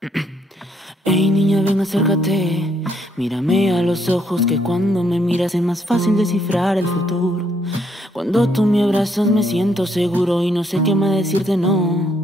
Hey niña, ven acércate, mírame a los ojos que cuando me miras es más fácil descifrar el futuro. Cuando tú me abrazas me siento seguro y no sé qué más decirte no.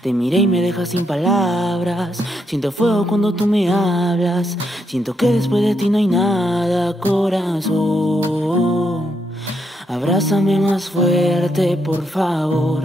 Te miré y me dejas sin palabras. Siento fuego cuando tú me hablas. Siento que después de ti no hay nada, corazón. Abrázame más fuerte, por favor.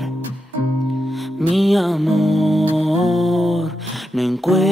Mi amor, no encuentro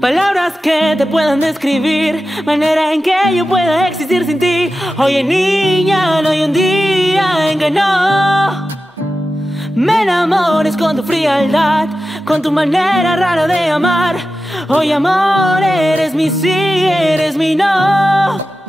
palabras que te puedan describir, manera en que yo pueda existir sin ti. Oye, niña, no hay un día en que no me enamores con tu frialdad, con tu manera rara de amar. Hoy amor, eres mi sí, eres mi no.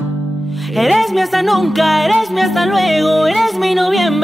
Eres mi hasta nunca, eres mi hasta luego, eres mi noviembre,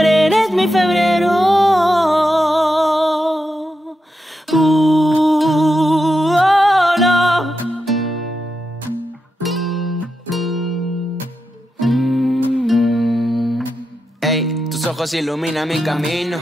ojos iluminan mi camino.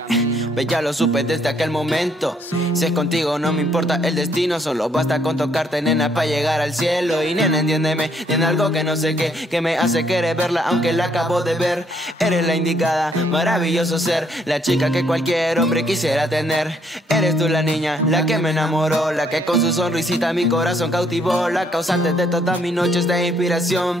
Ve, ya lo supe desde aquel momento. Si es contigo, no me importa el destino. Solo basta con tocarte, nena, para llegar al cielo. Y nena, entiéndeme, tiene algo que no sé qué, que me hace querer verla, aunque la acabo de ver. Eres la indicada, maravilloso ser, la chica que cualquier hombre quisiera tener. Eres tú la niña, la que me enamoró, la que con su sonrisita mi corazón cautivó, la causante de todas mis noches de inspiración.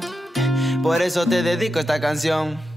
Por eso te dedico esta canción.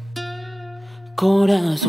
Corazón,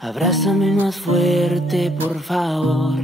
abrázame más fuerte, por favor.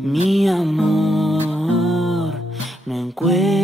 Mi amor, no encuentro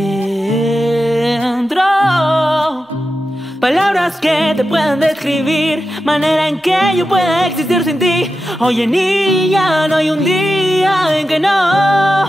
palabras que te puedan describir, manera en que yo pueda existir sin ti. Oye, niña, no hay un día en que no.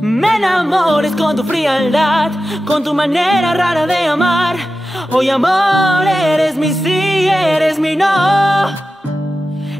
Me enamores con tu frialdad, con tu manera rara de amar. Hoy amor, eres mi sí, eres mi no.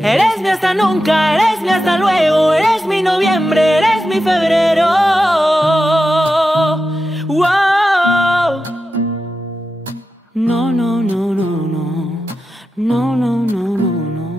Eres mi hasta nunca, eres mi hasta luego, eres mi noviembre, eres mi febrero. Wow. No, no, no, no, no. No, no, no, no, no.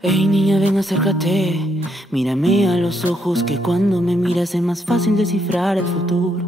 Hey niña, ven acércate. Mírame a los ojos que cuando me miras es más fácil descifrar el futuro.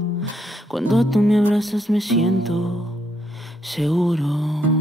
Cuando tú me abrazas me siento seguro.